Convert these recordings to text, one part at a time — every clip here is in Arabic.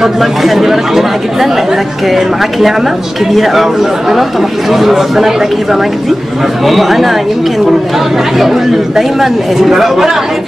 فضلك خلي بالك منها جدا لأنك معاك نعمة كبيرة قوي من ربنا أنت محظوظ ان ربنا اداك هبة مجدي. وأنا يمكن بقول دايما إن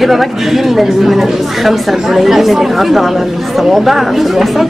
هبة مجدي دي من من الخمسة القليلين اللي اتعدوا على الصوابع في الوسط.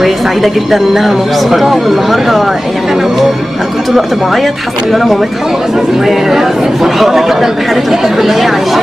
وسعيدة جدا إنها مبسوطة. والنهاردة يعني أنا كنت الوقت بعيط حاسة إن أنا مامتها. وفرحانة جدا بحالة الحب اللي هي عايشاها.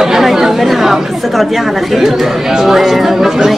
ربنا يكملها قصتها دي على خير وربنا